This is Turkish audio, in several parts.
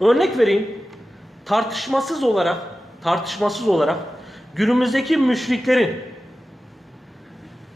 Örnek vereyim. Tartışmasız olarak, tartışmasız olarak günümüzdeki müşriklerin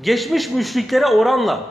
geçmiş müşriklere oranla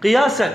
kıyasen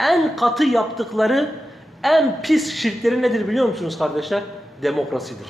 en katı yaptıkları en pis şirkleri nedir biliyor musunuz kardeşler? Demokrasidir.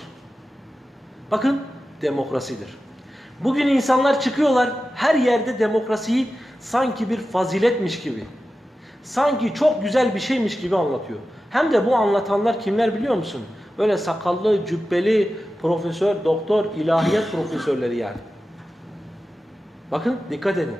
Bakın demokrasidir. Bugün insanlar çıkıyorlar her yerde demokrasiyi sanki bir faziletmiş gibi. Sanki çok güzel bir şeymiş gibi anlatıyor. Hem de bu anlatanlar kimler biliyor musun? Böyle sakallı, cübbeli, profesör, doktor, ilahiyat profesörleri yani. Bakın dikkat edin.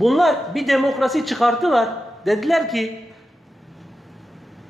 Bunlar bir demokrasi çıkarttılar. Dediler ki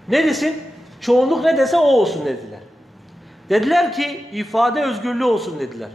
ne desin? Çoğunluk ne dese o olsun dediler. Dediler ki ifade özgürlüğü olsun dediler.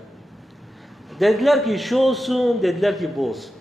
Dediler ki şu olsun, dediler ki bu olsun.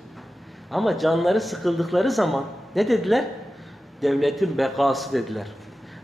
Ama canları sıkıldıkları zaman ne dediler? Devletin bekası dediler.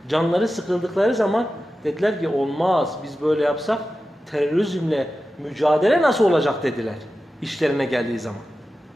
Canları sıkıldıkları zaman dediler ki olmaz biz böyle yapsak terörizmle mücadele nasıl olacak dediler. İşlerine geldiği zaman.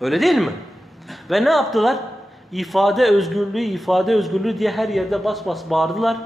Öyle değil mi? Ve ne yaptılar? İfade özgürlüğü, ifade özgürlüğü diye her yerde bas bas bağırdılar.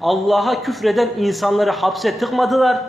Allah'a küfreden insanları hapse tıkmadılar.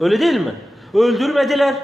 Öyle değil mi? Öldürmediler.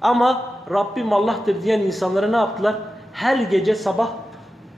Ama Rabbim Allah'tır diyen insanlara ne yaptılar? Her gece sabah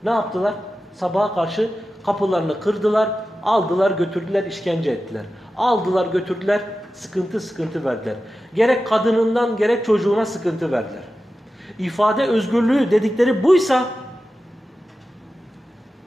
ne yaptılar? Sabaha karşı kapılarını kırdılar, aldılar götürdüler işkence ettiler. Aldılar götürdüler sıkıntı sıkıntı verdiler. Gerek kadınından gerek çocuğuna sıkıntı verdiler. İfade özgürlüğü dedikleri buysa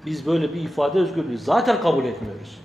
biz böyle bir ifade özgürlüğü zaten kabul etmiyoruz.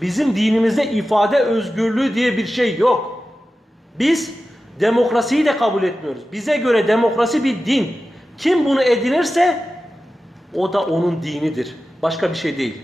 Bizim dinimizde ifade özgürlüğü diye bir şey yok. Biz demokrasiyi de kabul etmiyoruz. Bize göre demokrasi bir din. Kim bunu edinirse o da onun dinidir. Başka bir şey değil.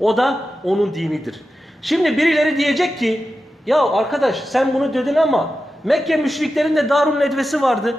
O da onun dinidir. Şimdi birileri diyecek ki ya arkadaş sen bunu dedin ama Mekke müşriklerinde Darun Nedvesi vardı.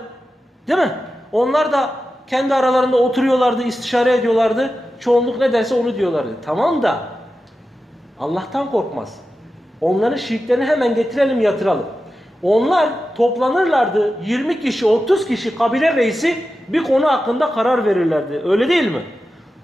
Değil mi? Onlar da kendi aralarında oturuyorlardı, istişare ediyorlardı. Çoğunluk ne derse onu diyorlardı. Tamam da Allah'tan korkmaz. Onların şirklerini hemen getirelim yatıralım. Onlar toplanırlardı 20 kişi 30 kişi kabile reisi bir konu hakkında karar verirlerdi. Öyle değil mi?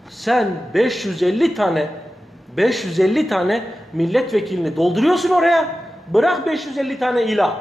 Sen 550 tane 550 tane milletvekilini dolduruyorsun oraya. Bırak 550 tane ilah.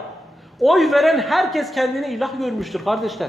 Oy veren herkes kendini ilah görmüştür kardeşler.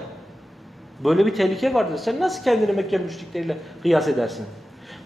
Böyle bir tehlike vardır. Sen nasıl kendini Mekke müşrikleriyle kıyas edersin?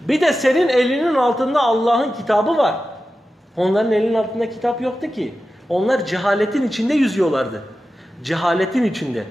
Bir de senin elinin altında Allah'ın kitabı var. Onların elinin altında kitap yoktu ki. Onlar cehaletin içinde yüzüyorlardı. Cehaletin içinde.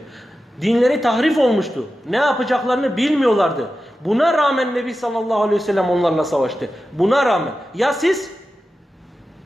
Dinleri tahrif olmuştu. Ne yapacaklarını bilmiyorlardı. Buna rağmen Nebi sallallahu aleyhi ve sellem onlarla savaştı. Buna rağmen. Ya siz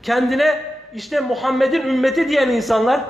kendine işte Muhammed'in ümmeti diyen insanlar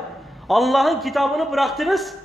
Allah'ın kitabını bıraktınız.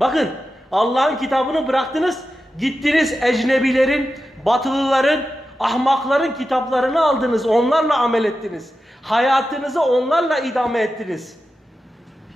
Bakın Allah'ın kitabını bıraktınız. Gittiniz ecnebilerin, batılıların, ahmakların kitaplarını aldınız. Onlarla amel ettiniz. Hayatınızı onlarla idame ettiniz.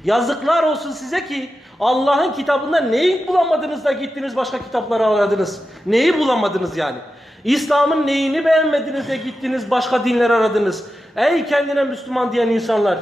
Yazıklar olsun size ki Allah'ın kitabında neyi bulamadınız da gittiniz başka kitapları aradınız. Neyi bulamadınız yani? İslam'ın neyini beğenmediniz de gittiniz başka dinler aradınız. Ey kendine Müslüman diyen insanlar.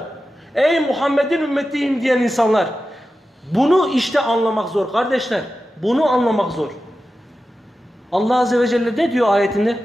Ey Muhammed'in ümmetiyim diyen insanlar. Bunu işte anlamak zor kardeşler. Bunu anlamak zor. Allah Azze ve Celle ne diyor ayetinde?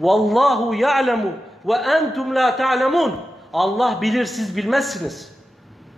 Vallahu ya'lemu ve entum la ta'lemun. Allah bilir siz bilmezsiniz.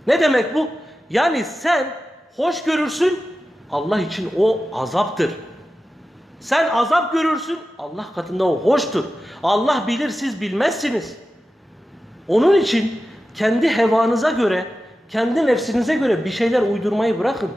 Ne demek bu? Yani sen hoş görürsün Allah için o azaptır. Sen azap görürsün Allah katında o hoştur. Allah bilir siz bilmezsiniz. Onun için kendi hevanıza göre, kendi nefsinize göre bir şeyler uydurmayı bırakın.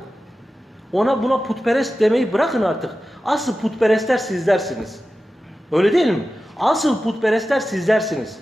Ona buna putperest demeyi bırakın artık. Asıl putperestler sizlersiniz. Öyle değil mi? Asıl putperestler sizlersiniz.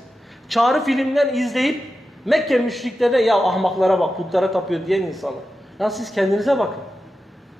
Çağrı filmden izleyip Mekke müşriklerine ya ahmaklara bak putlara tapıyor diyen insanlar. Ya siz kendinize bakın.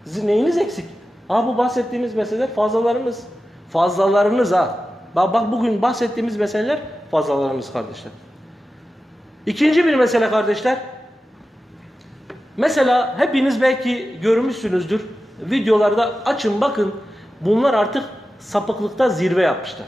Sizin neyiniz eksik? Ha bu bahsettiğimiz meseleler fazlalarınız. Fazlalarınız ha. Bak, bak bugün bahsettiğimiz meseleler fazlalarınız kardeşler. İkinci bir mesele kardeşler. Mesela hepiniz belki görmüşsünüzdür. Videolarda açın bakın. Bunlar artık sapıklıkta zirve yapmışlar.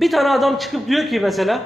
Bir tane adam çıkıp diyor ki mesela,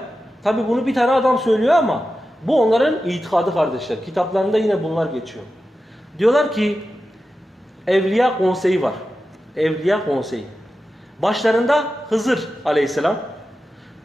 tabi bunu bir tane adam söylüyor ama bu onların itikadı kardeşler. Kitaplarında yine bunlar geçiyor. Diyorlar ki Evliya konseyi var. Evliya konseyi. Başlarında Hızır aleyhisselam.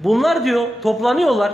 Bunlar diyor toplanıyorlar.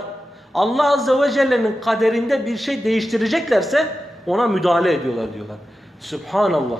Allah Azze ve Celle'nin kaderinde bir şey değiştireceklerse ona müdahale ediyorlar diyorlar. Subhanallah.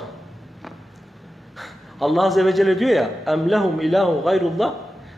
Allah Azze ve Celle diyor ya em lehum ilahun gayrullah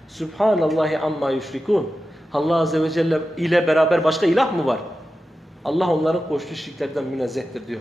Subhanallahi amma yüşrikun. Allah Azze ve Celle ile beraber başka ilah mı var? Allah onların koştuğu şirklerden münezzehtir diyor.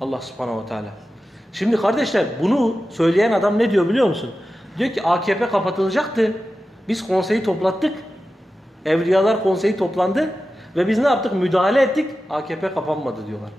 Allah Subhanahu Teala. Şimdi kardeşler bunu söyleyen adam ne diyor biliyor musun? Diyor ki AKP kapatılacaktı. Biz konseyi toplattık. Evliyalar konseyi toplandı ve biz ne yaptık? Müdahale ettik. AKP kapanmadı diyorlar.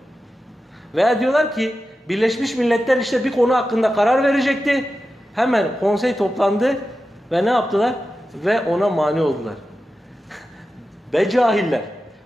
Veya diyorlar ki Birleşmiş Milletler işte bir konu hakkında karar verecekti. Hemen konsey toplandı ve ne yaptılar? Ve ona mani oldular. Be cahiller.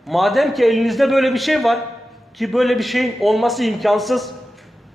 Madem ki elinizde böyle bir şey var ki böyle bir şeyin olması imkansız.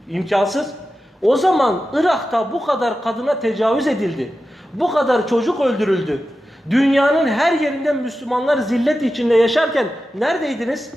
imkansız. O zaman Irak'ta bu kadar kadına tecavüz edildi. Bu kadar çocuk öldürüldü. Dünyanın her yerinde Müslümanlar zillet içinde yaşarken neredeydiniz?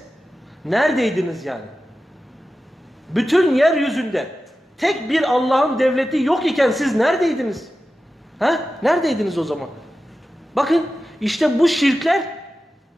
Neredeydiniz yani? Bütün yeryüzünde tek bir Allah'ın devleti yok iken siz neredeydiniz? Ha? Neredeydiniz o zaman? Bakın işte bu şirkler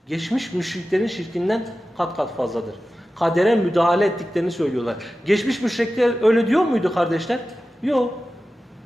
geçmiş müşriklerin şirkinden kat kat fazladır. Kadere müdahale ettiklerini söylüyorlar. Geçmiş müşrikler öyle diyor muydu kardeşler? Yok.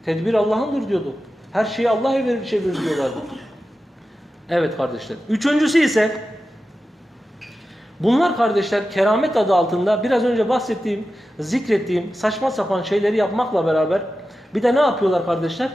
Tedbir Allah'ındır diyordu. Her şeyi Allah'a verir çevirir diyorlardı. Evet kardeşler. Üçüncüsü ise Bunlar kardeşler keramet adı altında biraz önce bahsettiğim, zikrettiğim saçma sapan şeyleri yapmakla beraber bir de ne yapıyorlar kardeşler?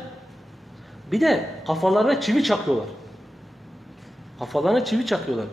Bir de kafalarına çivi çakıyorlar. Kafalarına çivi çakıyorlar.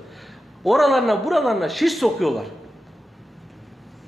Oralarına buralarına şiş sokuyorlar.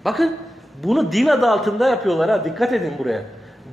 Bakın bunu din adı altında yapıyorlar ha dikkat edin buraya.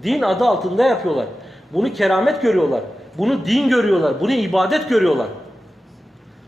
Din adı altında yapıyorlar. Bunu keramet görüyorlar. Bunu din görüyorlar. Bunu ibadet görüyorlar.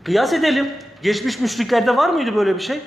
Kıyas edelim. Geçmiş müşriklerde var mıydı böyle bir şey?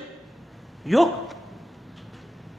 Yok.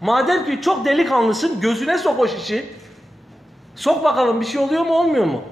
Madem ki çok delikanlısın gözüne sok o şişi. Sok bakalım bir şey oluyor mu olmuyor mu?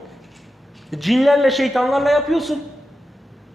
Cinlerle şeytanlarla yapıyorsun.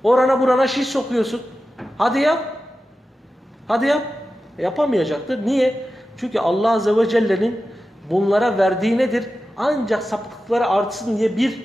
Orana burana şiş sokuyorsun. Hadi yap. Hadi yap. Yapamayacaktır. Niye? Çünkü Allah Azze ve Celle'nin bunlara verdiği nedir? Ancak sapıklıkları artsın diye bir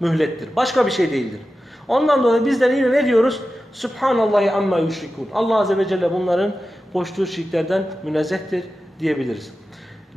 mühlettir. Başka bir şey değildir. Ondan dolayı bizler yine ne diyoruz? Subhanallahi amma yüşrikun. Allah Azze ve Celle bunların koştuğu şirklerden münezzehtir diyebiliriz.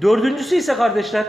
Dördüncüsü ise kardeşler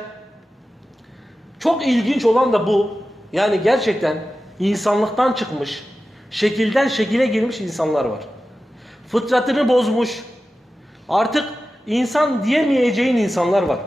çok ilginç olan da bu. Yani gerçekten insanlıktan çıkmış, şekilden şekile girmiş insanlar var. Fıtratını bozmuş, artık insan diyemeyeceğin insanlar var.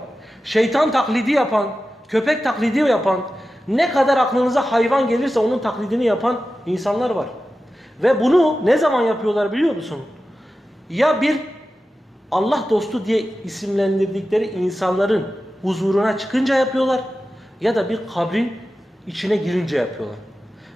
Şeytan taklidi yapan, köpek taklidi yapan, ne kadar aklınıza hayvan gelirse onun taklidini yapan insanlar var. Ve bunu ne zaman yapıyorlar biliyor musun? Ya bir Allah dostu diye isimlendirdikleri insanların huzuruna çıkınca yapıyorlar ya da bir kabrin içine girince yapıyorlar.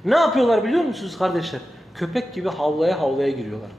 Ne yapıyorlar biliyor musunuz kardeşler? Köpek gibi havlaya havlaya giriyorlar.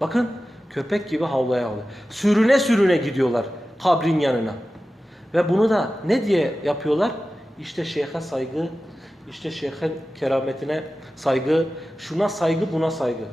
Bakın köpek gibi havlaya havlaya. Sürüne sürüne gidiyorlar kabrin yanına. Ve bunu da ne diye yapıyorlar? İşte şeyhe saygı, işte şeyhin kerametine saygı, şuna saygı, buna saygı.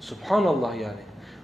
Subhanallah yani.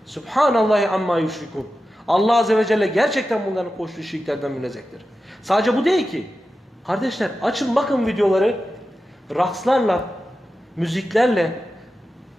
Subhanallahi amma yüşrikun. Allah Azze ve Celle gerçekten bunların koştuğu şirklerden münezzehtir. Sadece bu değil ki. Kardeşler açın bakın videoları. Rakslarla, müziklerle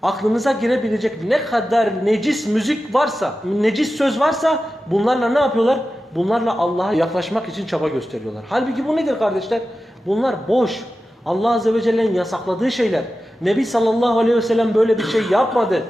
aklınıza girebilecek ne kadar necis müzik varsa, necis söz varsa bunlarla ne yapıyorlar? Bunlarla Allah'a yaklaşmak için çaba gösteriyorlar. Halbuki bu nedir kardeşler? Bunlar boş. Allah Azze ve Celle'nin yasakladığı şeyler. Nebi sallallahu aleyhi ve sellem böyle bir şey yapmadı.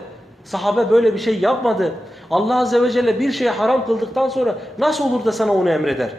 Sahabe böyle bir şey yapmadı. Allah Azze ve Celle bir şeyi haram kıldıktan sonra nasıl olur da sana onu emreder?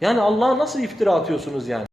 Yani Allah'a nasıl iftira atıyorsunuz yani?